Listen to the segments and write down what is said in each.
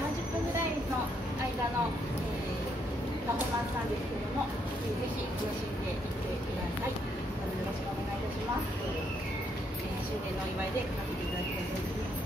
30分ぐらいの間の、えー、パフォーマンスなんですけれども、えー、ぜひ楽しんでいってくださいどうぞよろしくお願いいたします、えー、周年のお祝いで書かせていただきたいと思います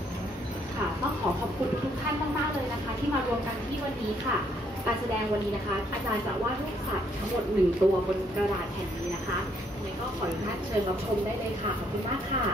ค่ะต้องขอขอบคุณทุกท่านมากๆเลยนะคะ ที่มารวมกันที่วันนี้ค่ะ การแสดงวันนี้นะคะ อาจารย์จะวาดรูปสัตว์ทั้งหมดหนึ่งตัวบนกระดาษแผ่นนี้นะคะยังไงก็ขออนุญาตเชิญรับชมได้เลยค่ะ ขอบคุณมากค่ะ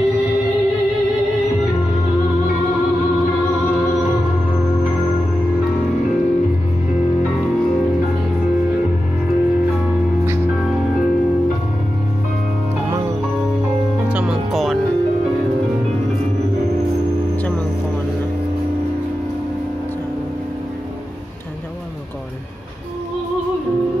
า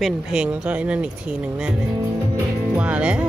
เป็นเพลงก็ไอ้นั่นอีกทีหนึ่งแน่เลย ว่าแล้ว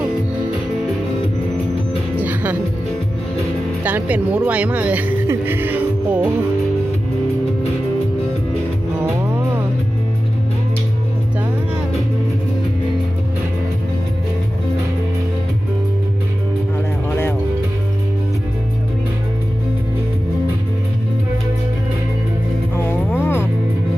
จานจานเปลี่ยนมูดไวมากเลย โอ้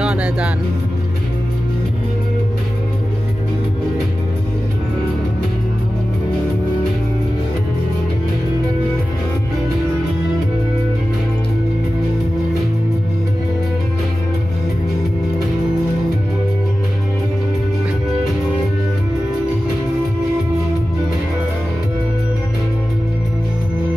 สุด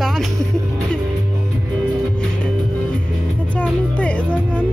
จารย์ อาจารย์เตะซะงั้น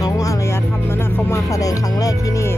น้องอารยธรรมนั่นนะเขามาแสดงครั้งแรกที่นี่